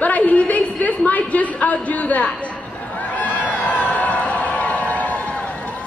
but I, he thinks this might just outdo that.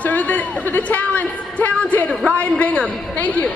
So for the, for the talent, talented Ryan Bingham, thank you.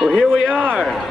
Well, here we are.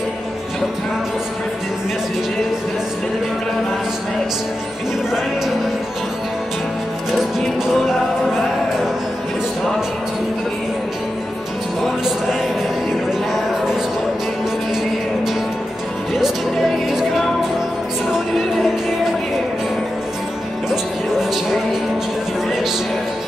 change of direction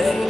Amen.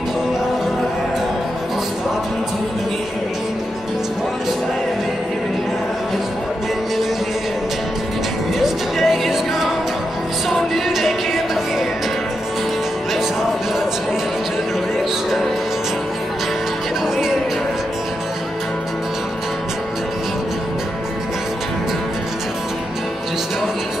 stories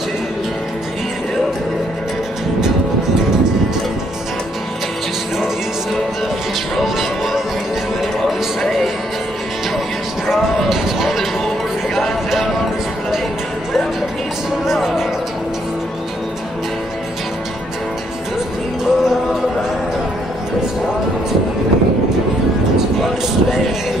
Amen.